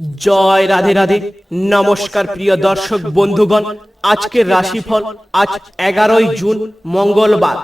জয় রাধে রাধে। নমস্কার প্রিয় দর্শক বন্ধুগণ, আজকের রাশিফল আজ এগারোই জুন, মঙ্গলবার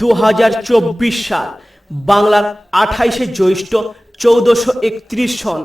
দু হাজার চব্বিশ সাল। বাংলার আঠাইশে জ্যৈষ্ঠ, চৌদ্দশো একত্রিশ সন।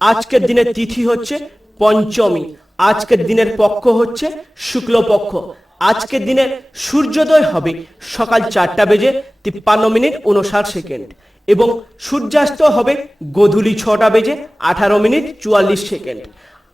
আজকের দিনের তিথি হচ্ছে পঞ্চমী। আজকের দিনের পক্ষ হচ্ছে শুক্লপক্ষ। আজকের দিনে সূর্যোদয় হবে সকাল চারটা বেজে তিপ্পান্ন মিনিট উনষাট সেকেন্ড। এবং সূর্যাস্ত হবে গোধূলি ছটা বেজে আঠারো মিনিট চুয়াল্লিশ সেকেন্ড।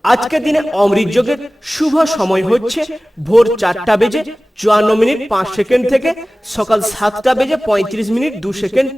আজকের দিনে অমৃত যোগের শুভ সময় হচ্ছে ভোর চারটা বেজে চুয়ান্ন মিনিট পাঁচ সেকেন্ড থেকে সকাল সাতটা বেজে পঁয়ত্রিশ মিনিট দু সেকেন্ড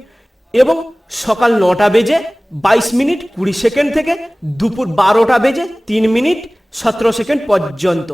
এবং সকাল নটা বেজে বাইশ মিনিট কুড়ি সেকেন্ড থেকে দুপুর বারোটা বেজে তিন মিনিট সতেরো সেকেন্ড পর্যন্ত।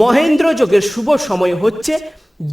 মহেন্দ্র যোগের শুভ সময় হচ্ছে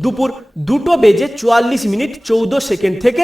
দুপুর দুটো বেজে চুয়াল্লিশ মিনিট চৌদ্দ সেকেন্ড থেকে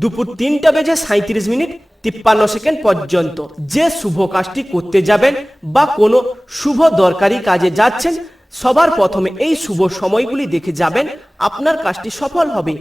দুপুর তিনটা বেজে সাঁত্রিশ মিনিট তিপ্পান্ন সেকেন্ড পর্যন্ত যে শুভ কাজটি করতে যাবেন বা কোনো শুভ দরকারি কাজে যাচ্ছেন, সবার প্রথমে এই শুভ সময়গুলি দেখে যাবেন আপনার কাজটি সফল হবে।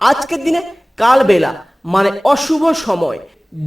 আজকের দিনে কালবেলা মানে অশুভ সময়,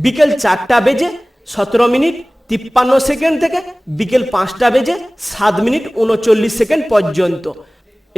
বিকেল চারটা বেজে সতেরো মিনিট তিপ্পান্ন সেকেন্ড থেকে বিকেল পাঁচটা বেজে সাত মিনিট উনচল্লিশ সেকেন্ড পর্যন্ত।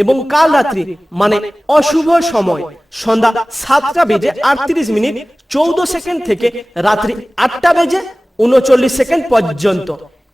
এবং কাল রাত্রি মানে অশুভ সময়, সন্ধ্যা সাতটা বেজে আটত্রিশ মিনিট চৌদ্দ সেকেন্ড থেকে রাত্রি আটটা বেজে উনচল্লিশ সেকেন্ড পর্যন্ত।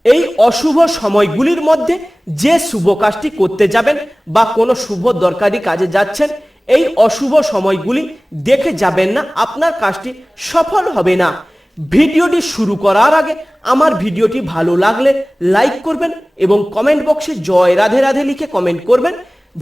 এই অশুভ সময়গুলির মধ্যে যে শুভ কাজটি করতে যাবেন বা কোনো শুভ দরকারি কাজে যাচ্ছেন, এই অশুভ সময়গুলি দেখে যাবেন না, আপনার কাজটি সফল হবে না। ভিডিওটি শুরু করার আগে আমার ভিডিওটি ভালো লাগলে লাইক করবেন এবং কমেন্ট বক্সে জয় রাধে রাধে লিখে কমেন্ট করবেন।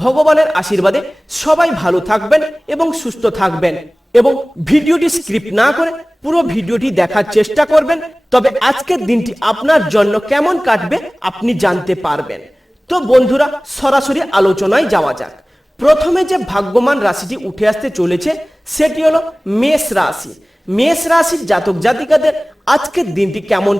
ভগবানের আশীর্বাদে সবাই ভালো থাকবেন এবং সুস্থ থাকবেন এবং ভিডিওটি স্ক্রিপ্ট না করে পুরো ভিডিওটি দেখার চেষ্টা করবেন। তবে আজকের দিনটি আপনার জন্য কেমন কাটবে আপনি জানতে পারবেন। তো বন্ধুরা, সরাসরি আলোচনায় যাওয়া যাক। প্রথমে যে ভাগ্যমান রাশিটি উঠে আসতে চলেছে, সেটি হলো মেষ রাশি। মেষ রাশির জাতক জাতিকাদের আজকের দিনটি কেমন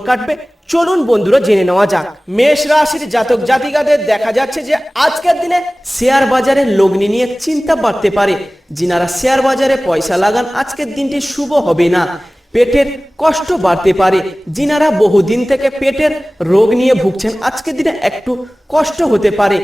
কাটবে? চলুন বন্ধুরা জেনে নেওয়া যাক। মেষ রাশির জাতক জাতিকাদের দেখা যাচ্ছে যে আজকের দিনে শেয়ার বাজারে লগ্নি নিয়ে চিন্তা বাড়তে পারে। যিনারা শেয়ার বাজারে পয়সা লাগান, আজকের দিনটি শুভ হবে না। পেটের কষ্ট বাড়তে পারে। যিনারা বহুদিন থেকে পেটের রোগ নিয়ে ভুগছেন। আজকের দিনে একটু কষ্ট হতে পারে।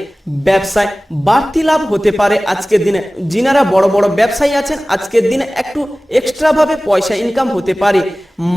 ব্যবসায় বাড়তি লাভ হতে পারে আজকের দিনে। যিনারা বড় বড় ব্যবসায়ী আছেন। আজকের দিনে একটু এক্সট্রাভাবে পয়সা ইনকাম হতে পারে।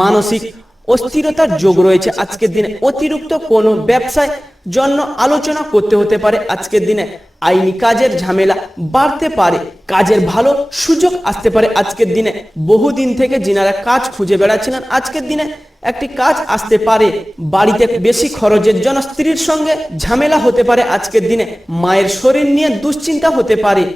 মানসিক অস্থিরতার যোগ রয়েছে আজকের দিনে। অতিরিক্ত কোনো ব্যবসায় জন্য আলোচনা করতে হতে পারে। আজকের দিনে আইনি কাজের ঝামেলা বাড়তে পারে। কাজের ভালো সুযোগ আসতে পারে। আজকের দিনে বহুদিন থেকে যিনারা কাজ খুঁজে বেড়াচ্ছিলেন, আজকের দিনে একটি কাজ আসতে পারে। বাড়িতে বেশি খরচের জন্য স্ত্রীর সঙ্গে ঝামেলা হতে পারে। আজকের দিনে মায়ের শরীর নিয়ে দুশ্চিন্তা হতে পারে।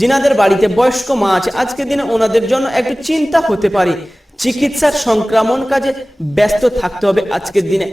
যিনাদের বাড়িতে বয়স্ক মা আছে, আজকের দিনে ওনাদের জন্য একটু চিন্তা হতে পারে। চিকিৎসার সংক্রমণ কাজে ব্যস্ত থাকতে হবে আজকের দিনে।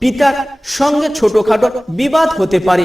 পিতার সঙ্গে ছোটখাটো বিবাদ হতে পারে,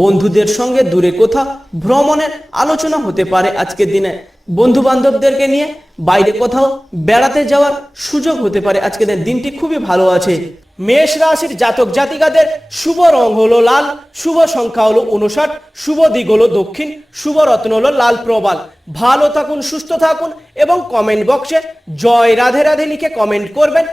বন্ধুদের সঙ্গে দূরে কোথাও ভ্রমণের আলোচনা হতে পারে আজকের দিনে। বন্ধু বান্ধবদেরকে নিয়ে বাইরে কোথাও বেড়াতে যাওয়ার সুযোগ হতে পারে আজকের দিনটি খুবই ভালো আছে। মেষ রাশির জাতক জাতিকাদের শুভ রং হলো লাল, শুভ সংখ্যা হলো উনষাট শুভ দিক হলো দক্ষিণ, শুভ রত্ন হলো লাল প্রবাল। ভালো থাকুন, সুস্থ থাকুন এবং কমেন্ট বক্সে জয় রাধে রাধে লিখে কমেন্ট করবেন।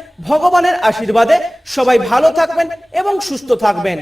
ভগবানের আশীর্বাদে সবাই ভালো থাকবেন এবং সুস্থ থাকবেন।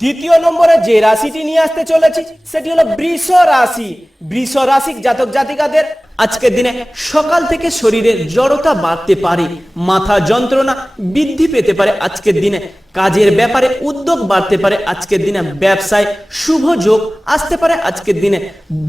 দ্বিতীয় নম্বরে যে রাশিটি নিয়ে আসতে চলেছি, সেটি হলো বৃষ রাশি। বৃষ রাশিক জাতক জাতিকাদের আজকের দিনে সকাল থেকে শরীরের জড়তা বাড়তে পারে, মাথা যন্ত্রণা বৃদ্ধি পেতে পারে আজকের দিনে, কাজের ব্যাপারে উদ্যোগ বাড়তে পারে আজকের দিনে, ব্যবসায় শুভ যোগ আসতে পারে আজকের দিনে।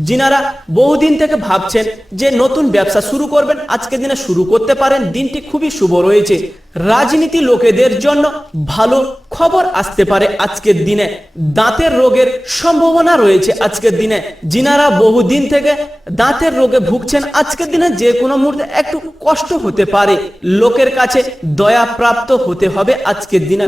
যিনারা বহুদিন থেকে ভাবছেন যে নতুন ব্যবসা শুরু করবেন, আজকের দিনে শুরু করতে পারেন, দিনটি খুবই শুভ রয়েছে। রাজনীতি লোকেদের জন্য ভালো খবর আসতে পারে আজকের দিনে। দাঁতের রোগের সম্ভাবনা রয়েছে আজকের দিনে। যিনারা বহুদিন থেকে দাঁতের রোগে ভুগছেন। আজকের দিনে যে কোনো মুহূর্তে একটু কষ্ট হতে পারে। লোকের কাছে দয়া প্রাপ্ত হতে হবে আজকের দিনে।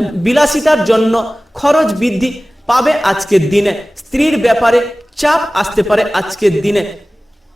বিলাসিতার জন্য খরচ বৃদ্ধি পাবে আজকের দিনে। স্ত্রীর ব্যাপারে চাপ আসতে পারে আজকের দিনে।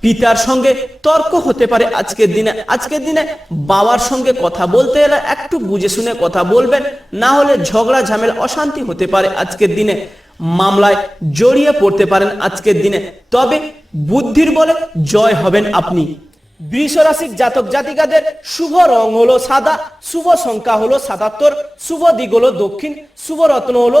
পিতার সঙ্গে তর্ক হতে পারে আজকের দিনে। আজকের দিনে বাবার সঙ্গে কথা বলতে এলে একটু বুঝে শুনে কথা বলবেন, না হলে ঝগড়া, ঝামেলা, অশান্তি হতে পারে আজকের দিনে। মামলায় জড়িয়ে পড়তে পারেন আজকের দিনে। তবে বুদ্ধির বলে জয় হবেন আপনি। বৃষ রাশির জাতক জাতিকাদের শুভ রং হলো সাদা, শুভ সংখ্যা হলো সাতাত্তর, শুভ দিক হলো দক্ষিণ, শুভ রত্ন হলো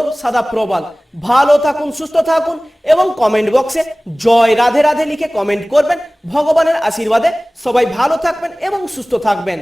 সাদা প্রবাল। ভালো থাকুন, সুস্থ থাকুন এবং কমেন্ট বক্সে জয় রাধে রাধে লিখে কমেন্ট করবেন। ভগবানের আশীর্বাদে সবাই ভালো থাকবেন এবং সুস্থ থাকবেন।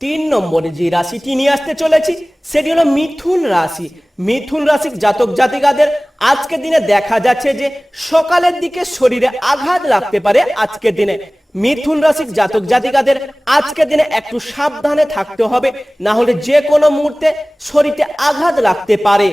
তিন নম্বরে যে রাশিটি নিয়ে আসতে চলেছি, সেটি হলো মিথুন রাশি। মিথুন রাশির জাতক জাতিকাদের আজকের দিনে দেখা যাচ্ছে যে সকালের দিকে শরীরে আঘাত লাগতে পারে আজকের দিনে। মিথুন রাশির জাতক জাতিকাদের আজকের দিনে একটু সাবধানে থাকতে হবে, না হলে যে কোনো মুহূর্তে শরীরে আঘাত লাগতে পারে।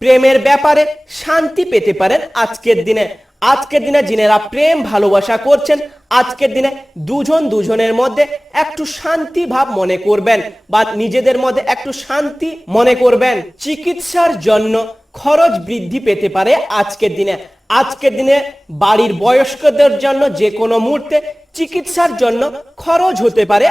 প্রেমের ব্যাপারে শান্তি পেতে পারেন আজকের দিনে। আজকের দিনে যিনারা প্রেম, ভালোবাসা করছেন। আজকের দিনে দুজন দুজনের মধ্যে একটু শান্তি ভাব মনে করবেন বা নিজেদের মধ্যে একটু শান্তি মনে করবেন। চিকিৎসার জন্য খরচ বৃদ্ধি পেতে পারে আজকের দিনে। আজকের দিনে বাড়ির বয়স্কদের জন্য যে কোনো মুহূর্তে চিকিৎসার জন্য খরচ হতে পারে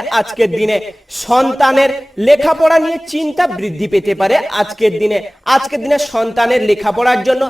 আজকের দিনে। সন্তানের লেখাপড়া নিয়ে চিন্তা বৃদ্ধি পেতে পারে আজকের দিনে। আজকের দিনে সন্তানের লেখাপড়ার জন্য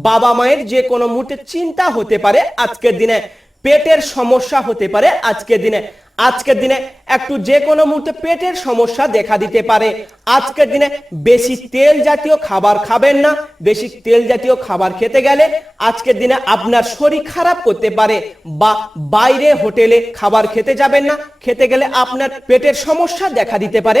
বাবা মায়ের যে কোনো মুহূর্তে চিন্তা হতে পারে আজকের দিনে। পেটের সমস্যা হতে পারে আজকের দিনে। আজকের দিনে একটু যে কোনো মুহূর্তে পেটের সমস্যা দেখা দিতে পারে। আজকের দিনে বেশি তেল জাতীয় খাবার খাবেন না। বেশি তেল জাতীয় খাবার খেতে গেলে আজকের দিনে আপনার শরীর খারাপ করতে পারে বা বাইরে হোটেলে খাবার খেতে যাবেন না। খেতে গেলে আপনার পেটের সমস্যা দেখা দিতে পারে।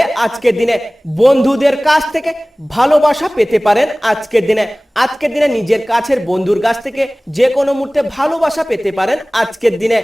আজকের দিনে বন্ধুদের কাছ থেকে ভালোবাসা পেতে পারেন আজকের দিনে। আজকের দিনে নিজের কাছের বন্ধুর কাছ থেকে যে কোনো মুহূর্তে ভালোবাসা পেতে পারেন। আজকের দিনে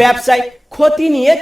ব্যবসায় ক্ষতি নিয়ে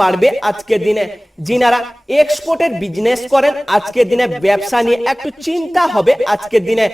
বাড়বে আজকের দিনে। যিনারা এক্সপোর্টের বিজনেস করেন আজকের দিনে ব্যবসা নিয়ে একটু চিন্তা হবে আজকের দিনে।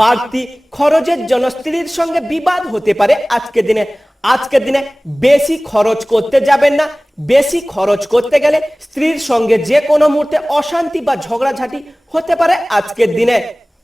বাড়তি খরচের জন্য স্ত্রীর সঙ্গে বিবাদ হতে পারে আজকের দিনে। আজকের দিনে বেশি খরচ করতে যাবেন না। বেশি খরচ করতে গেলে স্ত্রীর সঙ্গে যে কোনো মুহূর্তে অশান্তি বা ঝগড়াঝাটি হতে পারে আজকের দিনে।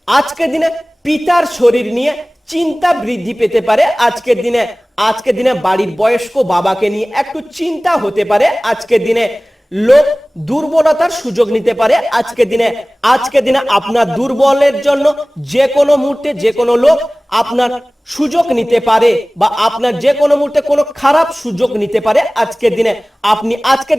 আজকের দিনে পিতার শরীর নিয়ে চিন্তা বৃদ্ধি পেতে পারে আজকের দিনে। আজকের দিনে বাড়ির বয়স্ক বাবাকে নিয়ে একটু চিন্তা হতে পারে। আজকের দিনে লোক দুর্বলতার সুযোগ নিতে পারে আজকের দিনে। আজকের দিনে আপনার দুর্বলের জন্য যে কোনো মুহূর্তে যে কোনো লোক আপনার সুযোগ নিতে পারে বা আপনার যে কোনো মুহূর্তে কোনো খারাপ সুযোগ নিতে পারে আজকের দিনে। আপনি আজকের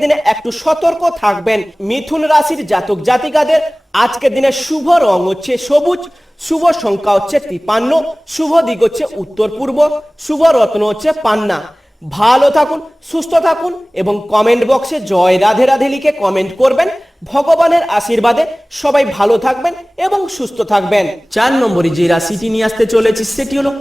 দিনে একটু সতর্ক থাকবেন। মিথুন রাশির জাতক জাতিকাদের আজকের দিনে শুভ রং হচ্ছে সবুজ, শুভ সংখ্যা হচ্ছে তিপান্ন, শুভ দিক হচ্ছে উত্তর পূর্ব শুভ রত্ন হচ্ছে পান্না। ভালো থাকুন, সুস্থ থাকুন এবং কমেন্ট বক্সে জয় রাধে রাধে লিখে কমেন্ট করবেন। ভগবানের আশীর্বাদে সবাই ভালো থাকবেন এবং সুস্থ থাকবেন। চার নম্বরে যে রাশিটি নিয়ে আসতে চলেছি সেটি হলো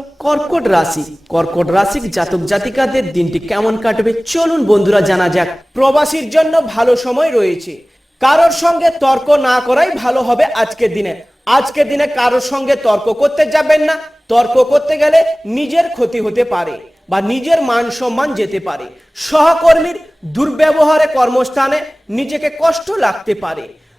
কর্কট রাশি। কর্কট রাশির জাতক জাতিকাদের দিনটি কেমন কাটবে? চলুন বন্ধুরা, জানা যাক। প্রবাসীর জন্য ভালো সময় রয়েছে। কারোর সঙ্গে তর্ক না করাই ভালো হবে আজকের দিনে। আজকের দিনে কারোর সঙ্গে তর্ক করতে যাবেন না। তর্ক করতে গেলে নিজের ক্ষতি হতে পারে। বা নিজের মান সম্মান যেতে পারে। সহকর্মীর দুর্ব্যবহারে কর্মস্থানে নিজেকে কষ্ট লাগতে পারে।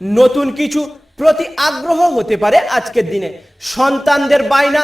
নতুন কিছু প্রতি আগ্রহ হতে পারে আজকের দিনে। সন্তানদের বায়না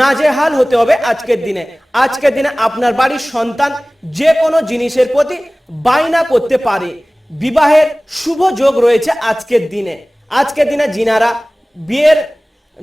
নাজেহাল হতে হবে আজকের দিনে। আজকের দিনে আপনার বাড়ির সন্তান যে কোনো জিনিসের প্রতি বায়না করতে পারে। বিবাহের শুভ যোগ রয়েছে আজকের দিনে। আজকের দিনে জিনারা বিয়ের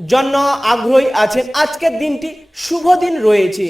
জন্য আগ্রহী আছেন। আজকের দিনটি শুভ দিন রয়েছে।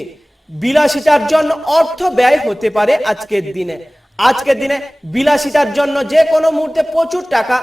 বিলাসিতার জন্য অর্থ ব্যয় হতে পারে আজকের দিনে। আজকের দিনে বিলাসিতার জন্য যে কোনো মুহূর্তে প্রচুর টাকা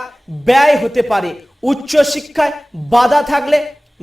ব্যয় হতে পারে। উচ্চ শিক্ষায় বাধা থাকলে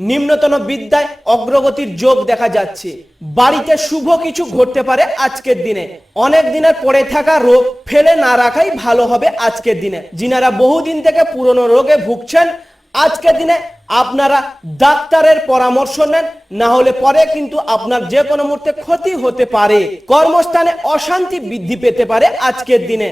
নিম্নতম বিদ্যায় অগ্রগতির যোগ দেখা যাচ্ছে। বাড়িতে শুভ কিছু ঘটতে পারে আজকের দিনে। অনেক দিনের পড়ে থাকা রোগ ফেলে না রাখাই ভালো হবে আজকের দিনে। যিনারা বহুদিন থেকে পুরনো রোগে ভুগছেন আজকের দিনে আপনারা ডাক্তারের পরামর্শ নেন, না হলে পরে কিন্তু আপনার যে কোনো মুহূর্তে ক্ষতি হতে পারে। কর্মস্থানে অশান্তি বৃদ্ধি পেতে পারে আজকের দিনে।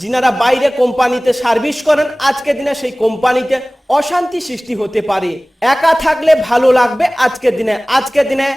যিনারা বাইরে কোম্পানিতে সার্ভিস করেন আজকের দিনে সেই কোম্পানিতে অশান্তি সৃষ্টি হতে পারে। একা থাকলে ভালো লাগবে আজকের দিনে। আজকের দিনে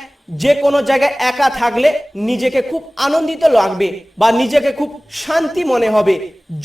যে কোনো জায়গায় একা থাকলে নিজেকে খুব আনন্দিত লাগবে বা নিজেকে খুব শান্তি মনে হবে।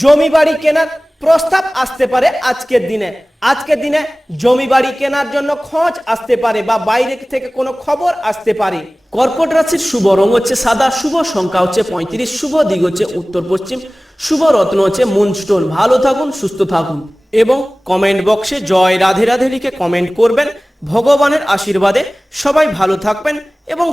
জমি বাড়ি কেনার প্রস্তাব আসতে পারে আজকের দিনে। আজকের দিনে জমি বাড়ি কেনার জন্য খোঁজ আসতে পারে বা বাইরে থেকে কোনো খবর আসতে পারে। কর্কট রাশির শুভ রং হচ্ছে সাদা, শুভ সংখ্যা হচ্ছে পঁয়ত্রিশ, শুভ দিক হচ্ছে উত্তর পশ্চিম শুভ রত্ন হচ্ছে মুনস্টোন। ভালো থাকুন, সুস্থ থাকুন। এবং কমেন্ট বক্সে জয় রাধে রাধে লিখে কমেন্ট করবেন। ভগবানের আশীর্বাদে সবাই ভালো থাকবেন এবং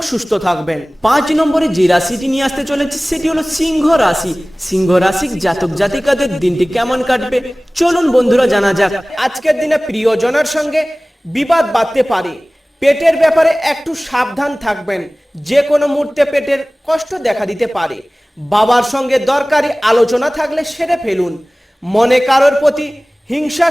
সুস্থ থাকবেন। পাঁচ নম্বরে যে রাশিটি নিয়ে আসতে চলেছে, সেটি হলো সিংহ রাশি। সিংহ রাশির জাতক জাতিকাদের দিনটি কেমন কাটবে? চলুন বন্ধুরা, জানা যাক। আজকের দিনে প্রিয়জনের সঙ্গে বিবাদ বাঁধতে পারে। পেটের ব্যাপারে একটু সাবধান থাকবেন। যে কোনো মুহূর্তে পেটের কষ্ট দেখা দিতে পারে। বাবার সঙ্গে দরকারি আলোচনা থাকলে সেরে ফেলুন। মনে কারোর প্রতি হিংসা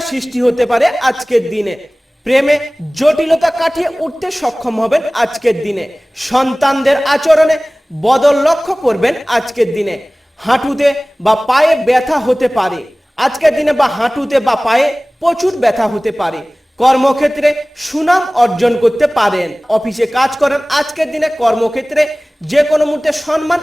সৃষ্টি হতে পারে আজকের দিনে। প্রেমে জটিলতা কাটিয়ে উঠতে সক্ষম হবেন আজকের দিনে। সন্তানদের আচরণে বদল লক্ষ্য করবেন আজকের দিনে। হাঁটুতে বা পায়ে ব্যথা হতে পারে। আজকের দিনে বা হাঁটুতে বা পায়ে প্রচুর ব্যথা হতে পারে। কর্মক্ষেত্রে সুনাম অর্জন করতে পারেন। অফিসে কাজ করেন, আজকের দিনে কর্মক্ষেত্রে যে কোনো মুহূর্তে সম্মান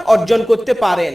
অর্জন করতে পারেন।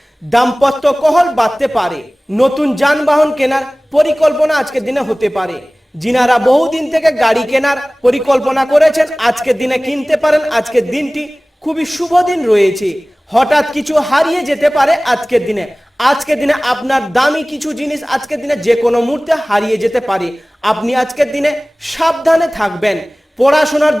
দাম্পত্য কহল বাড়তে পারে। নতুন যানবাহন কেনার পরিকল্পনা আজকের দিনে হতে পারে। যিনারা বহুদিন থেকে গাড়ি কেনার পরিকল্পনা করেছেন, আজকের দিনে কিনতে পারেন। আজকের দিনটি খুবই শুভ দিন রয়েছে। হঠাৎ কিছু হারিয়ে যেতে পারে আজকের দিনে। আজকের দিনে আপনার দামি কিছু জিনিস আজকের দিনে যে কোনো মুহূর্তে হারিয়ে যেতে পারে। আপনি আজকের দিনে সাবধানে থাকবেন। পড়াশোনার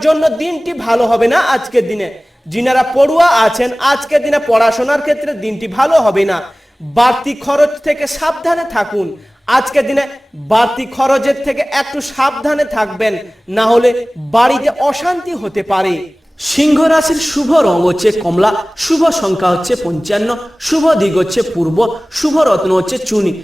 জন্য দিনটি ভালো হবে না আজকের দিনে। যিনারা পড়ুয়া আছেন, আজকের দিনে পড়াশোনার ক্ষেত্রে দিনটি ভালো হবে না। বাড়তি খরচ থেকে সাবধানে থাকুন। আজকের দিনে বাড়তি খরচের থেকে একটু সাবধানে থাকবেন। না হলে বাড়িতে অশান্তি হতে পারে। সিংহ রাশির শুভ রং হচ্ছে কমলা, শুভ সংখ্যা হচ্ছে পঞ্চান্ন, শুভ দিক হচ্ছে পূর্ব, শুভ রত্ন হচ্ছে চুনি।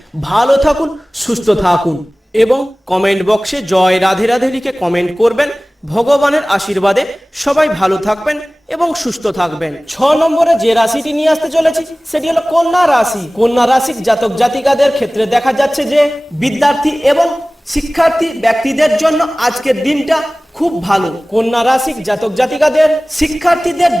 ভালো থাকুন, সুস্থ থাকুন এবং কমেন্ট বক্সে জয় রাধে রাধে লিখে কমেন্ট করবেন। ভগবানের আশীর্বাদে সবাই ভালো থাকবেন এবং সুস্থ থাকবেন। ছ নম্বরে যে রাশিটি নিয়ে আসতে চলেছি, সেটি হলো কন্যা রাশি। কন্যা রাশির জাতক জাতিকাদের ক্ষেত্রে দেখা যাচ্ছে যে, বিদ্যার্থী এবং শিক্ষার্থী ব্যক্তিদের জন্য আজকের দিনটা খুব ভালো। কন্যা রাশিক জাতক জাতিকাদের শিক্ষার্থীদের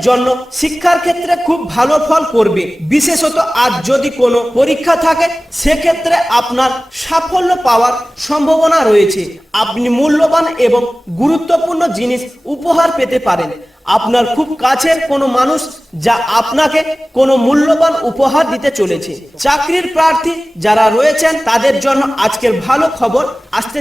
জন্য শিক্ষার ক্ষেত্রে খুব ভালো ফল করবে। বিশেষত আজ যদি কোনো পরীক্ষা থাকে, সেক্ষেত্রে আপনার সাফল্য পাওয়ার সম্ভাবনা রয়েছে। আপনি মূল্যবান এবং গুরুত্বপূর্ণ জিনিস উপহার পেতে পারেন। আপনার খুব কাছের কোনো মানুষ যা আপনাকে কোনো মূল্যবান উপহার দিতে চলেছে। চাকরির প্রার্থী যারা রয়েছেন, তাদের জন্য আজকের ভালো খবর আসতে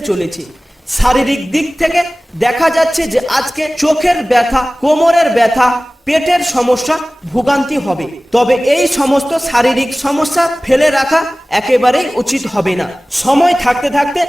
চলেছে। শারীরিক দিক থেকে দেখা যাচ্ছে যে আজকে চোখের ব্যথা, কোমরের ব্যথা, পেটের সমস্যা, ভোগান্তি হবে। তবে এই সমস্ত শারীরিক সমস্যা ফেলে রাখা একেবারেই উচিত হবে না। সময় থাকতে থাকতে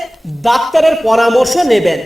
ডাক্তারের পরামর্শ নেবেন।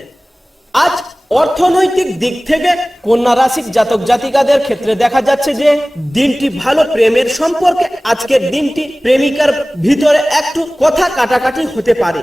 আজ অর্থনৈতিক দিক থেকে কন্যা রাশির জাতক জাতিকাদের ক্ষেত্রে দেখা যাচ্ছে যে দিনটি ভালো প্রেমের সম্পর্কে, আজকের দিনটি প্রেমিকার ভিতরে একটু কথা কাটাকাটি হতে পারে।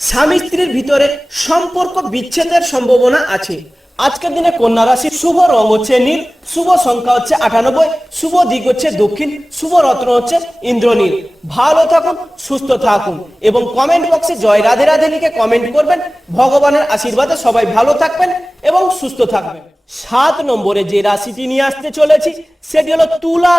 স্বামী স্ত্রীর ভিতরে সম্পর্ক বিচ্ছেদের সম্ভাবনা আছে। আজকের দিনে কন্যা রাশি শুভ রং হচ্ছে নীল, শুভ সংখ্যা হচ্ছে আটানব্বই, শুভ দিক হচ্ছে দক্ষিণ, শুভ রত্ন হচ্ছে ইন্দ্রনীল। ভালো থাকুন, সুস্থ থাকুন এবং কমেন্ট বক্সে জয় রাধে রাধে লিখে কমেন্ট করবেন। ভগবানের আশীর্বাদে সবাই ভালো থাকবেন এবং সুস্থ থাকবেন। সাত নম্বরে যে রাশিটি নিয়ে আসতে চলেছি, সেটি হলো তুলা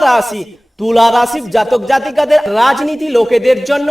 রাশি। তুলা রাশির জাতক জাতিকাদের রাজনীতি লোকেদের জন্য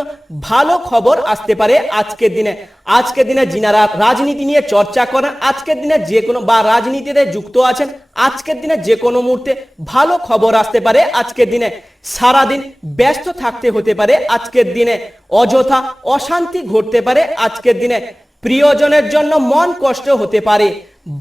ভালো খবর আসতে পারে আজকের দিনে। আজকের দিনে যিনারা রাজনীতি নিয়ে চর্চা করেন, আজকের দিনে যে কোনো বা রাজনীতিতে যুক্ত আছেন, আজকের দিনে যে কোনো মুহূর্তে ভালো খবর আসতে পারে আজকের দিনে। সারাদিন ব্যস্ত থাকতে হতে পারে আজকের দিনে। অযথা অশান্তি ঘটতে পারে আজকের দিনে। প্রিয়জনের জন্য মন কষ্ট হতে পারে।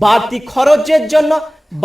বাড়তি খরচের জন্য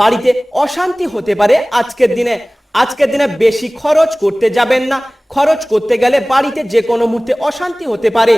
বাড়িতে অশান্তি হতে পারে আজকের দিনে। আজকের দিনে বেশি খরচ করতে যাবেন না। খরচ করতে গেলে বাড়িতে যে কোনো মুহূর্তে অশান্তি হতে পারে।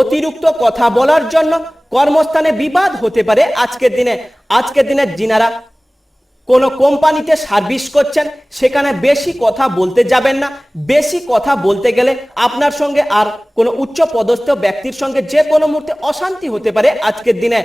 অতিরিক্ত কথা বলার জন্য কর্মস্থানে বিবাদ হতে পারে আজকের দিনে। আজকের দিনে যিনারা কোনো কোম্পানিতে সার্ভিস করছেন, সেখানে বেশি কথা বলতে যাবেন না। বেশি কথা বলতে গেলে আপনার সঙ্গে আর কোনো উচ্চ পদস্থ ব্যক্তির সঙ্গে যে কোনো মুহূর্তে অশান্তি হতে পারে আজকের দিনে।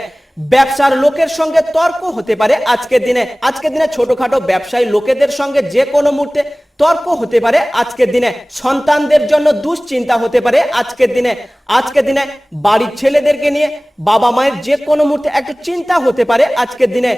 ব্যবসার লোকের সঙ্গে তর্ক হতে পারে আজকের দিনে। আজকের দিনে ছোটখাটো ব্যবসায়ী লোকেদের সঙ্গে যে কোনো মুহূর্তে তর্ক হতে পারে আজকের দিনে। সন্তানদের জন্য দুশ্চিন্তা হতে পারে আজকের দিনে। আজকের দিনে বাড়ির ছেলেদেরকে নিয়ে বাবা মায়ের যে কোনো মুহূর্তে একটা চিন্তা হতে পারে আজকের দিনে।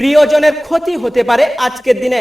প্রিয়জনের ক্ষতি হতে পারে আজকের দিনে।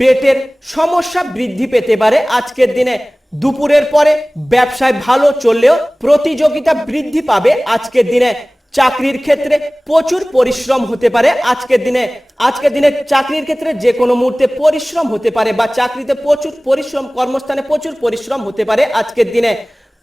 পেটের সমস্যা বৃদ্ধি পেতে পারে আজকের দিনে। দুপুরের পরে ব্যবসায় ভালো চললেও প্রতিযোগিতা বৃদ্ধি পাবে আজকের দিনে। চাকরির ক্ষেত্রে প্রচুর পরিশ্রম হতে পারে আজকের দিনে। আজকের দিনে চাকরির ক্ষেত্রে যে কোনো মুহূর্তে পরিশ্রম হতে পারে বা চাকরিতে প্রচুর পরিশ্রম, কর্মস্থানে প্রচুর পরিশ্রম হতে পারে আজকের দিনে।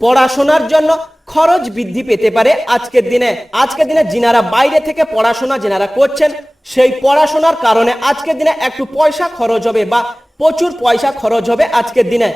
পড়াশোনার জন্য খরচ বৃদ্ধি পেতে পারে আজকের দিনে। আজকের দিনে যিনারা বাইরে থেকে পড়াশোনা যেনারা করছেন, সেই পড়াশোনার কারণে আজকের দিনে একটু পয়সা খরচ হবে বা প্রচুর পয়সা খরচ হবে আজকের দিনে।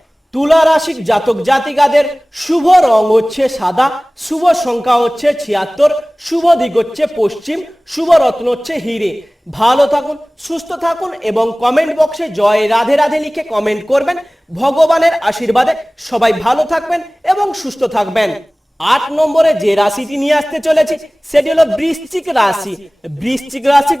তুলা রাশির জাতক জাতিকাদের শুভ রং হচ্ছে সাদা, শুভ সংখ্যা হচ্ছে ছিয়াত্তর, শুভ দিক হচ্ছে পশ্চিম, শুভ রত্ন হচ্ছে হিরে। ভালো থাকুন, সুস্থ থাকুন এবং কমেন্ট বক্সে জয় রাধে রাধে লিখে কমেন্ট করবেন। ভগবানের আশীর্বাদে সবাই ভালো থাকবেন এবং সুস্থ থাকবেন। আট নম্বরে যে রাশিটি নিয়ে আসতে চলেছি, সেটি হলো বৃশ্চিক রাশি। বৃশ্চিক রাশির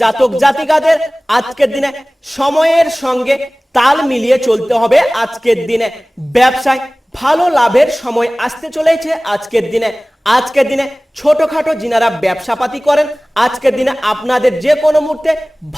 জাতক জাতিকাদের আজকের দিনে সময়ের সঙ্গে তাল মিলিয়ে চলতে হবে আজকের দিনে। ব্যবসায় ভালো লাভের সময় আসতে চলেছে আজকের দিনে। আজকের দিনে ছোটখাটো যিনারা ব্যবসাপাতি করেন, আজকের দিনে আপনাদের যে কোনো মুহূর্তে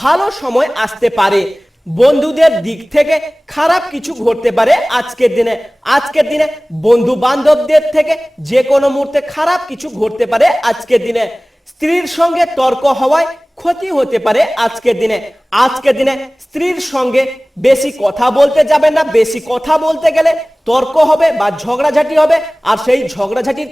ভালো সময় আসতে পারে। বন্ধুদের দিক থেকে খারাপ কিছু ঘটতে পারে আজকের দিনে। আজকের দিনে বন্ধু বান্ধবদের থেকে যে কোনো মুহূর্তে খারাপ কিছু ঘটতে পারে আজকের দিনে। স্ত্রীর সঙ্গে তর্ক হওয়ায় ক্ষতি হতে পারে আজকের দিনে। আজকের দিনে স্ত্রীর সঙ্গে বেশি কথা বলতে যাবেন না, বেশি কথা বলতে গেলে তর্ক হবে বা ঝগড়াঝাটি হবে। আর সেই ঝগড়াঝাটির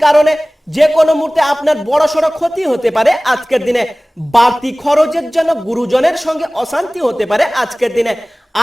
কারণে যে কোনো মুহূর্তে আপনার বড় সড়ো ক্ষতি হতে পারে আজকের দিনে। বাড়তি খরচের জন্য গুরুজনের সঙ্গে অশান্তি হতে পারে আজকের দিনে।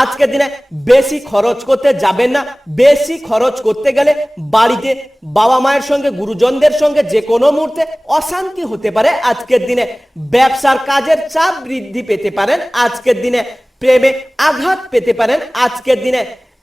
আজকের দিনে বেশি খরচ করতে যাবেন না। বেশি খরচ করতে গেলে বাড়িতে বাবা মায়ের সঙ্গে, গুরুজনদের সঙ্গে যে কোনো মুহূর্তে অশান্তি হতে পারে আজকের দিনে। ব্যবসার কাজের চাপ বৃদ্ধি পেতে পারেন, আজকের দিনে প্রেমে আঘাত পেতে পারেন, আজকের দিনে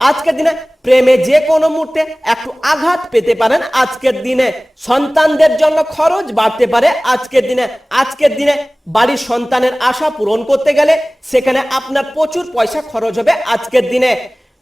আজকের দিনে প্রেমে যে কোনো মুহূর্তে একটু আঘাত পেতে পারেন, আজকের দিনে সন্তানদের জন্য খরচ বাড়তে পারে, আজকের দিনে আজকের দিনে বাড়ির সন্তানের আশা পূরণ করতে গেলে সেখানে আপনার প্রচুর পয়সা খরচ হবে, আজকের দিনে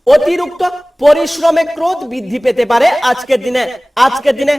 অতিরিক্ত পরিশ্রমে ক্রোধ বৃদ্ধি পেতে পারে। আজকের দিনে আজকের দিনে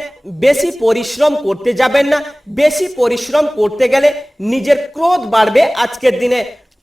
বেশি পরিশ্রম করতে যাবেন না। বেশি পরিশ্রম করতে গেলে নিজের ক্রোধ বাড়বে। আজকের দিনে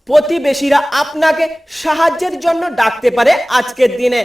প্রতিবেশীরা আপনাকে সাহায্যের জন্য ডাকতে পারে। আজকের দিনে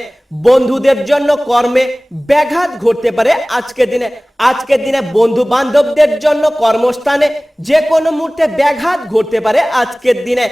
বন্ধুদের জন্য কর্মে ব্যাঘাত ঘটতে পারে। আজকের দিনে আজকের দিনে বন্ধু বান্ধবদের জন্য কর্মস্থানে যে কোনো মুহূর্তে ব্যাঘাত ঘটতে পারে। আজকের দিনে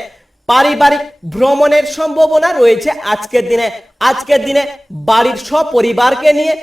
পারিবারিক ভ্রমণের সম্ভাবনা রয়েছে আজকের দিনে। আজকের দিনে বাড়ির সব পরিবারকে নিয়ে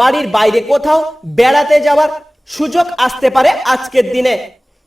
বাড়ির বাইরে কোথাও বেড়াতে যাওয়ার সুযোগ আসতে পারে আজকের দিনে।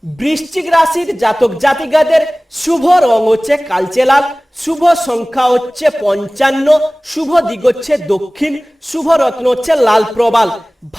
বৃশ্চিক রাশির জাতক জাতিকাদের শুভ রং হচ্ছে কালচে লাল, শুভ সংখ্যা হচ্ছে পঞ্চান্ন, শুভ দিক হচ্ছে দক্ষিণ, শুভ রত্ন হচ্ছে লাল প্রবাল।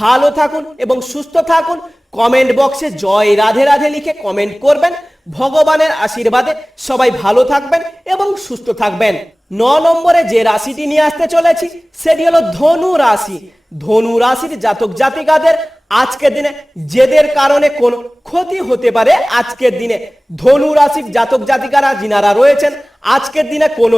ভালো থাকুন এবং সুস্থ থাকুন। কমেন্ট বক্সে জয় রাধে রাধে লিখে কমেন্ট করবেন। ভগবানের আশীর্বাদে সবাই ভালো থাকবেন এবং সুস্থ থাকবেন। ন নম্বরে যে রাশিটি নিয়ে আসতে চলেছি, সেটি হলো ধনু রাশি। ধনু রাশির জাতক জাতিকাদের আজকের দিনে জেদের কারণে কোন ক্ষতি হতে পারে। আজকের দিনে ধনু রাশির জাতক জাতিকারা যিনারা রয়েছেন, আজকের দিনে কোনো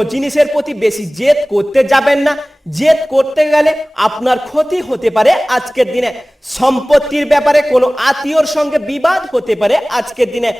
জিনিসের প্রতি বেশি জেদ করতে যাবেন না। জেদ করতে গেলে আপনার ক্ষতি হতে পারে। আজকের দিনে সম্পত্তির ব্যাপারে কোনো আত্মীয়র সঙ্গে বিবাদ হতে পারে। আজকের দিনে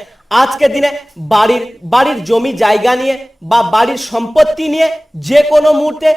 আজকের দিনে বাড়ির বাড়ির জমি জায়গা নিয়ে বা বাড়ির সম্পত্তি নিয়ে যে কোনো মুহূর্তে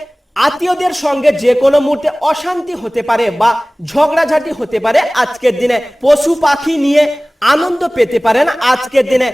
আত্মীয়দের সঙ্গে যে কোনো মুহূর্তে অশান্তি হতে পারে বা ঝগড়াঝাটি হতে পারে, আজকের দিনে পশু পাখি নিয়ে আনন্দ পেতে পারেন, আজকের দিনে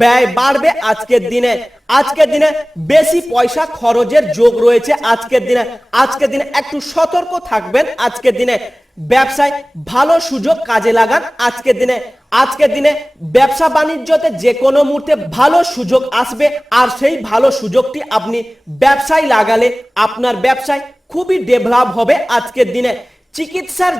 ব্যয় বাড়বে, আজকের দিনে আজকের দিনে বেশি পয়সা খরচের যোগ রয়েছে, আজকের দিনে আজকের দিনে একটু সতর্ক থাকবেন, আজকের দিনে ব্যবসায় ভালো সুযোগ কাজে লাগান আজকের দিনে। আজকের দিনে ব্যবসা বাণিজ্যতে যে কোনো মুহূর্তে ভালো সুযোগ আসবে আর সেই ভালো সুযোগটি আপনি ব্যবসায় লাগালে আপনার ব্যবসায় খুবই ডেভেলপ হবে আজকের দিনে। চিকিৎসার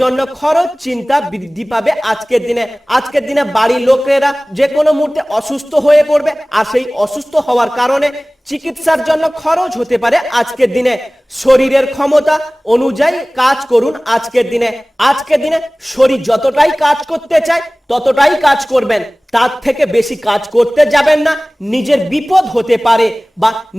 জন্য খরচ চিন্তা বৃদ্ধি পাবে আজকের দিনে। আজকের দিনে বাড়ির লোকেরা যে কোনো মুহূর্তে অসুস্থ হয়ে পড়বে আর সেই অসুস্থ হওয়ার কারণে চিকিৎসার জন্য খরচ হতে পারে আজকের দিনে। শরীরের ক্ষমতা অনুযায়ী কাজ করুন আজকের দিনে। আজকের দিনে শরীর যতটাই কাজ করতে চায়, ততটাই কাজ করবেন। তার থেকে বেশি কাজ করতে যাবেন না। নিজের বিপদ হতে পারে বা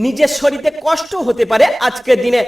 নিজের শরীরে কষ্ট হতে পারে আজকের দিনে।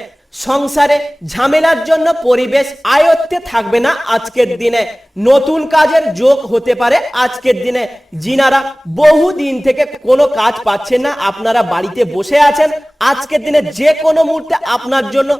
সংসারে ঝামেলার জন্য পরিবেশ আয়ত্তে থাকবে না আজকের দিনে। নতুন কাজের যোগ হতে পারে আজকের দিনে। যিনারা বহু দিন থেকে কোনো কাজ পাচ্ছেন না, আপনারা বাড়িতে বসে আছেন, আজকের দিনে যে কোনো মুহূর্তে আপনার জন্য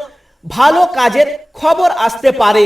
ভালো কাজের খবর আসতে পারে।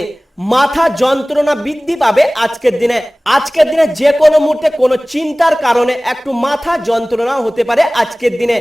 মাথা যন্ত্রণা বৃদ্ধি পাবে আজকের দিনে। আজকের দিনে যে কোনো মুহূর্তে কোনো চিন্তার কারণে একটু মাথা যন্ত্রণা হতে পারে আজকের দিনে।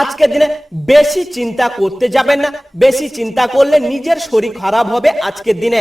আজকের দিনে বেশি চিন্তা করতে যাবেন না, বেশি চিন্তা করলে নিজের শরীর খারাপ হবে আজকের দিনে।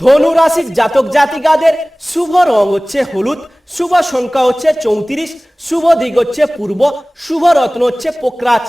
ধনু রাশির জাতক জাতিকাদের শুভ রং হচ্ছে হলুদ। শুভ সংখ্যা হচ্ছে চৌত্রিশ, শুভ দিক হচ্ছে পূর্ব, শুভ রত্ন হচ্ছে পোকরাজ।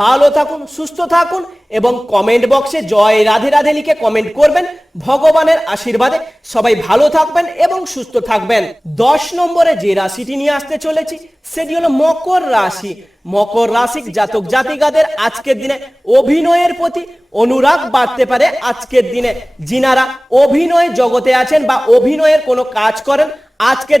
ভালো থাকুন, সুস্থ থাকুন এবং কমেন্ট বক্সে জয় রাধে রাধে লিখে কমেন্ট করবেন। ভগবানের আশীর্বাদে সবাই ভালো থাকবেন এবং সুস্থ থাকবেন। দশ নম্বরে যে রাশিটি নিয়ে আসতে চলেছি, সেটি হলো মকর রাশি। মকর রাশির জাতক জাতিকাদের আজকের দিনে অভিনয়ের প্রতি অনুরাগ বাড়তে পারে আজকের দিনে। যিনারা অভিনয় জগতে আছেন বা অভিনয়ের কোনো কাজ করেন, আজকের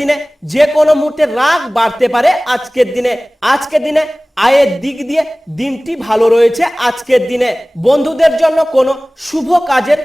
দিনে যে কোনো মুহূর্তে রাগ বাড়তে পারে আজকের দিনে। আজকের দিনে আয়ের দিক দিয়ে দিনটি ভালো রয়েছে আজকের দিনে। বন্ধুদের জন্য কোনো শুভ কাজের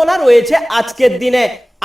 সম্ভাবনা রয়েছে আজকের দিনে।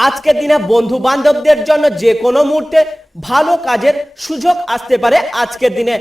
আজকের দিনে বন্ধু বান্ধবদের জন্য যে কোনো মুহূর্তে ভালো কাজের সুযোগ আসতে পারে আজকের দিনে।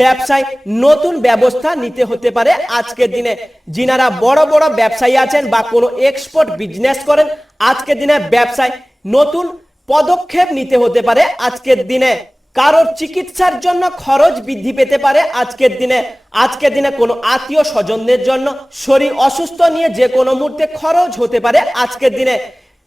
ব্যবসায় নতুন ব্যবস্থা নিতে হতে পারে আজকের দিনে। যিনারা বড় বড় ব্যবসায়ী আছেন বা কোনো এক্সপোর্ট বিজনেস করেন, আজকের দিনে ব্যবসায় নতুন পদক্ষেপ নিতে হতে পারে আজকের দিনে। কারোর চিকিৎসার জন্য খরচ বৃদ্ধি পেতে পারে আজকের দিনে। আজকের দিনে কোনো আত্মীয় স্বজনদের জন্য শরীর অসুস্থ নিয়ে যে কোনো মুহূর্তে খরচ হতে পারে আজকের দিনে।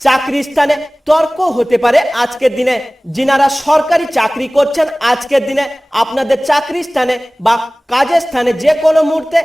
চাকরি স্থানে তর্ক হতে পারে আজকের দিনে। যিনারা সরকারি চাকরি করছেন আজকের দিনে আপনাদের চাকরি স্থানে বা কাজের স্থানে যে কোনো মুহূর্তে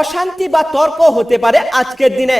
অশান্তি বা তর্ক হতে পারে আজকের দিনে।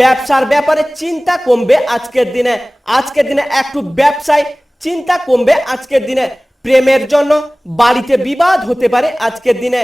ব্যবসার ব্যাপারে চিন্তা কমবে আজকের দিনে। আজকের দিনে একটু ব্যবসায় চিন্তা কমবে আজকের দিনে। প্রেমের জন্য বাড়িতে বিবাদ হতে পারে। আজকের দিনে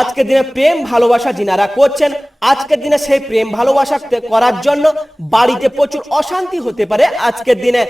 আজকের দিনে প্রেম ভালোবাসা যিনারা করছেন, আজকের দিনে সেই প্রেম ভালোবাসা করার জন্য বাড়িতে প্রচুর অশান্তি হতে পারে। আজকের দিনে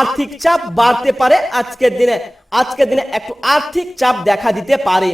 আর্থিক চাপ বাড়তে পারে। আজকের দিনে আজকের দিনে একটু আর্থিক চাপ দেখা দিতে পারে।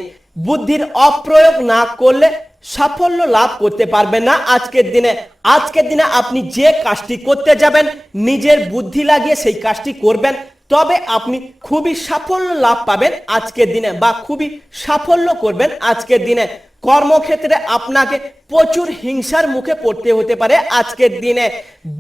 বুদ্ধির অপ্রয়োগ না করলে সাফল্য লাভ করতে পারবেন না। আজকের দিনে আজকের দিনে আপনি যে কাজটি করতে যাবেন, নিজের বুদ্ধি লাগিয়ে সেই কাজটি করবেন। তবে আপনি খুবই সাফল্য লাভ পাবেন আজকের দিনে বা খুবই সাফল্য করবেন আজকের দিনে। কর্মক্ষেত্রে আপনাকে প্রচুর হিংসার মুখে পড়তে হতে পারে আজকের দিনে।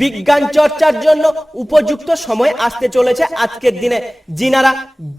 বিজ্ঞান চর্চার জন্য উপযুক্ত সময় আসতে চলেছে আজকের দিনে। যিনারা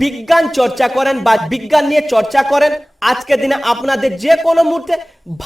বিজ্ঞান চর্চা করেন বা বিজ্ঞান নিয়ে চর্চা করেন, আজকের দিনে আপনাদের যে কোনো মুহূর্তে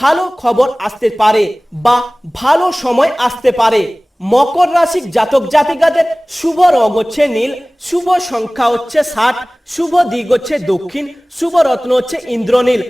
ভালো খবর আসতে পারে বা ভালো সময় আসতে পারে। মকর রাশির জাতক জাতিকাদের শুভ রং হচ্ছে নীল, শুভ সংখ্যা হচ্ছে ষাট, শুভ দিক হচ্ছে দক্ষিণ, শুভ রত্ন হচ্ছে ইন্দ্রনীল।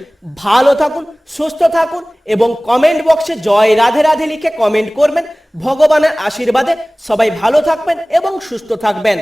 ভালো থাকুন, সুস্থ থাকুন এবং কমেন্ট বক্সে জয় রাধে রাধে লিখে কমেন্ট করবেন। ভগবানের আশীর্বাদে সবাই ভালো থাকবেন এবং সুস্থ থাকবেন।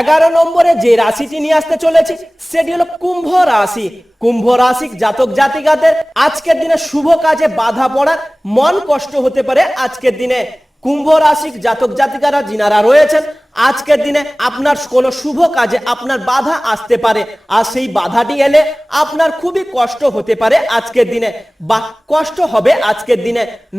এগারো নম্বরে যে রাশিটি নিয়ে আসতে চলেছি, সেটি হলো কুম্ভ রাশি। কুম্ভ রাশি জাতক জাতিকাদের আজকের দিনে শুভ কাজে বাধা পড়ার মন কষ্ট হতে পারে আজকের দিনে। কুম্ভ রাশির জাতক জাতিকারা যিনারা রয়েছেন, আজকের দিনে আপনার কোনো শুভ কাজে আপনার বাধা আসতে পারে। আর সেই বাধাটি এলে আপনার খুবই কষ্ট হতে পারে আজকের দিনে, বা কষ্ট হবে আজকের দিনে।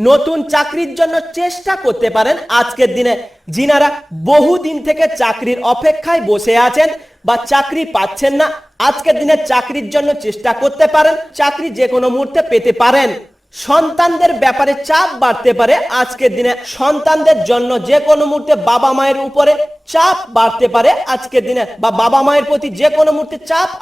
নতুন চাকরির জন্য চেষ্টা করতে পারেন আজকের দিনে। যিনারা বহুদিন থেকে চাকরির অপেক্ষায় বসে আছেন, বা চাকরি পাচ্ছেন না, আজকের দিনে চাকরির জন্য চেষ্টা করতে পারেন, চাকরি যে কোনো মুহূর্তে পেতে পারেন। সন্তানদের ব্যাপারে চাপ বাড়তে পারে। আজকের দিনে সন্তানদের জন্য যে কোনো মুহূর্তে বাবা মায়ের উপরে চাপ বাড়তে পারে। আজকের দিনে বা বাবা মায়ের প্রতি যে কোনো মুহূর্তে চাপ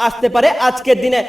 আসতে পারে। আজকের দিনে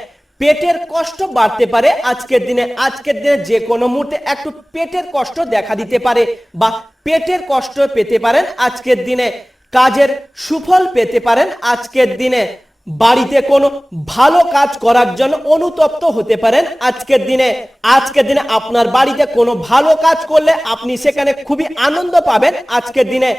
পেটের কষ্ট বাড়তে পারে। আজকের দিনে আজকের দিনে যে কোনো মুহূর্তে একটু পেটের কষ্ট দেখা দিতে পারে বা পেটের কষ্ট পেতে পারেন। আজকের দিনে কাজের সুফল পেতে পারেন। আজকের দিনে বাড়িতে কোনো ভালো কাজ করার জন্য অনুতপ্ত হতে পারেন আজকের দিনে। আজকের দিনে আপনার বাড়িতে কোনো ভালো কাজ করলে আপনি সেখানে খুবই আনন্দ পাবেন। আজকের দিনে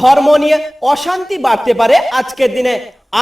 ধর্ম নিয়ে অশান্তি বাড়তে পারে আজকের দিনে।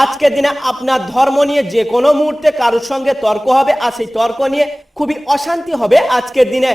আজকের দিনে আপনার ধর্ম নিয়ে যে কোনো মুহূর্তে কারোর সঙ্গে তর্ক হবে আর সেই তর্ক নিয়ে খুবই অশান্তি হবে। আজকের দিনে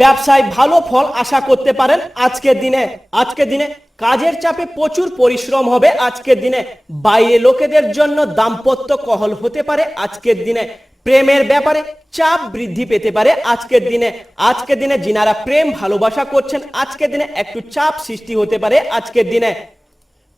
ব্যবসায় ভালো ফল আশা করতে পারেন। আজকের দিনে আজকের দিনে কাজের চাপে প্রচুর পরিশ্রম হবে আজকের দিনে। বাইরে লোকেদের জন্য দাম্পত্য কহল হতে পারে আজকের দিনে। প্রেমের ব্যাপারে চাপ বৃদ্ধি পেতে পারে আজকের দিনে। আজকের দিনে যিনারা প্রেম ভালোবাসা করছেন, আজকের দিনে একটু চাপ সৃষ্টি হতে পারে আজকের দিনে।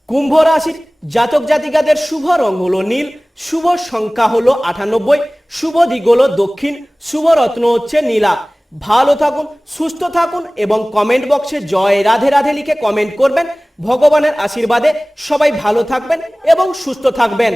কুম্ভ রাশির জাতক জাতিকাদের শুভ রং হলো নীল, শুভ সংখ্যা হলো আটানব্বই, শুভ দিক হলো দক্ষিণ, শুভ রত্ন হচ্ছে নীলা। ভালো থাকুন, সুস্থ থাকুন এবং কমেন্ট বক্সে জয় রাধে রাধে লিখে কমেন্ট করবেন। ভগবানের আশীর্বাদে সবাই ভালো থাকবেন এবং সুস্থ থাকবেন।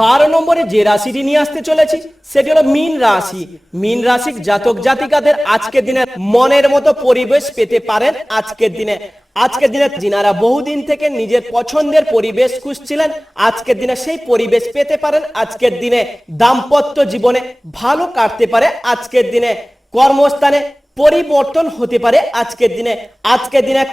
বারো নম্বরে যে রাশিটি নিয়ে আসতে চলেছি, সেটি হলো মীন রাশি। মীন রাশির জাতক জাতিকাদের আজকের দিনে মনের মতো পরিবেশ পেতে পারেন আজকের দিনে। আজকের দিনে যিনারা বহুদিন থেকে নিজের পছন্দের পরিবেশ খুঁজছিলেন, আজকের দিনে সেই পরিবেশ পেতে পারেন আজকের দিনে। দাম্পত্য জীবনে ভালো কাটতে পারে আজকের দিনে। কর্মস্থানে পরিবর্তন হতে পারে আজকের দিনে। আজকের দিনে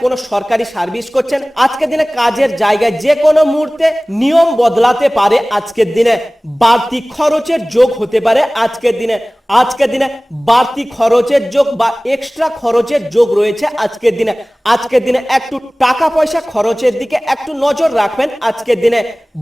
কোনো সরকারি সার্ভিস করছেন, আজকের দিনে কাজের জায়গায় যে কোনো মুহূর্তে নিয়ম বদলাতে পারে আজকের দিনে। বাড়তি খরচের যোগ হতে পারে আজকের দিনে। আজকের দিনে বাড়তি খরচের যোগ বা এক্সট্রা খরচের যোগ রয়েছে আজকের দিনে। আজকের দিনে একটু টাকা পয়সা খরচের দিকে একটু নজর রাখবেন। আজকের দিনে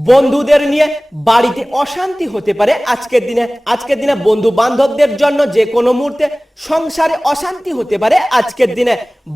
বন্ধুদের নিয়ে বাড়িতে অশান্তি হতে পারে। আজকের দিনে আজকের দিনে বন্ধু বান্ধবদের জন্য যে কোনো মুহূর্তে সংসারে অশান্তি হতে পারে। আজকের দিনে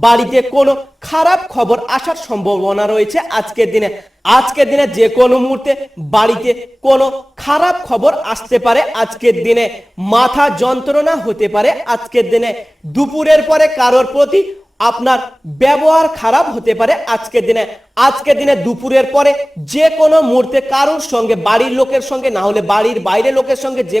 বাড়িতে কোনো খারাপ খবর আসার সম্ভাবনা রয়েছে। আজকের দিনে আজকের দিনে যে কোনো মুহূর্তে বাড়িতে কোনো খারাপ খবর আসতে পারে আজকের দিনে। মাথা যন্ত্রণা হতে পারে আজকের দিনে। দুপুরের পরে কারোর প্রতি আপনার ব্যবহার খারাপ হতে পারে আজকের দিনে। আজকের দিনে দুপুরের পরে যে কোনো মুহূর্তে কারোর সঙ্গে, বাড়ির লোকের সঙ্গে, না হলে বাড়ির বাইরে লোকের সঙ্গে যে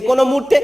কোনো মুহূর্তে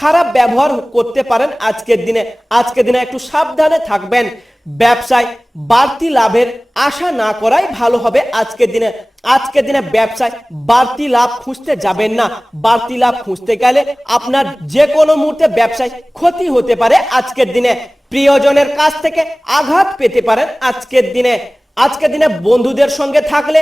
খারাপ ব্যবহার করতে পারেন আজকের দিনে। আজকের দিনে একটু সাবধানে থাকবেন। ব্যবসায় বাড়তি লাভের আশা না করাই ভালো হবে আজকের দিনে। আজকের দিনে ব্যবসায় বাড়তি লাভ খুঁজতে যাবেন না। বাড়তি লাভ খুঁজতে গেলে আপনার যে কোনো মুহূর্তে ব্যবসায় ক্ষতি হতে পারে আজকের দিনে। প্রিয়জনের কাছ থেকে আঘাত পেতে পারেন আজকের দিনে। আজকের দিনে বন্ধুদের সঙ্গে থাকলে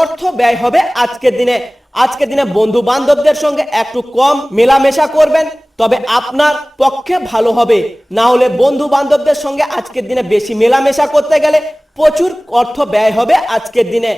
অর্থ ব্যয় হবে আজকের দিনে। আজকের দিনে বন্ধু বান্ধবদের সঙ্গে একটু কম মেলামেশা করবেন, তবে আপনার পক্ষে ভালো হবে। না হলে বন্ধু বান্ধবদের সঙ্গে আজকের দিনে বেশি মেলামেশা করতে গেলে প্রচুর অর্থ ব্যয় হবে আজকের দিনে।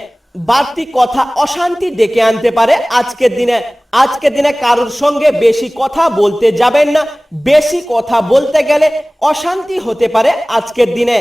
বাড়তি কথা অশান্তি ডেকে আনতে পারে আজকের দিনে। আজকের দিনে কারোর সঙ্গে বেশি কথা বলতে যাবেন না। বেশি কথা বলতে গেলে অশান্তি হতে পারে আজকের দিনে।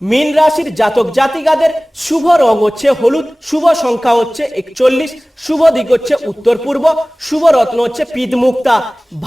মীন রাশির জাতক জাতিকাদের শুভ রং হচ্ছে হলুদ, শুভ সংখ্যা হচ্ছে একচল্লিশ, শুভ দিক হচ্ছে উত্তর পূর্ব, শুভ রত্ন হচ্ছে পিত মুক্তা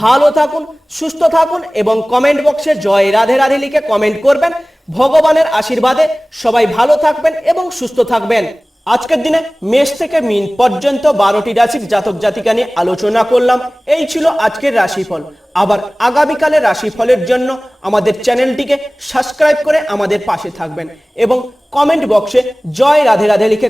ভালো থাকুন, সুস্থ থাকুন এবং কমেন্ট বক্সে জয় রাধে রাধে লিখে কমেন্ট করবেন। ভগবানের আশীর্বাদে সবাই ভালো থাকবেন এবং সুস্থ থাকবেন। আজকের দিনে মেষ থেকে মিন পর্যন্ত বারোটি রাশির জাতক জাতিকা নিয়ে আলোচনা করলাম। এই ছিল আজকের রাশিফল। আবার আগামীকালের রাশিফলের জন্য আমাদের চ্যানেলটিকে সাবস্ক্রাইব করে আমাদের পাশে থাকবেন এবং কমেন্ট বক্সে জয় রাধে রাধে লিখে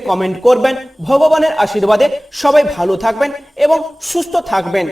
কমেন্ট করবেন। ভগবানের আশীর্বাদে সবাই ভালো থাকবেন এবং সুস্থ থাকবেন।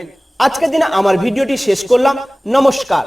আজকের দিনে আমার ভিডিওটি শেষ করলাম। নমস্কার।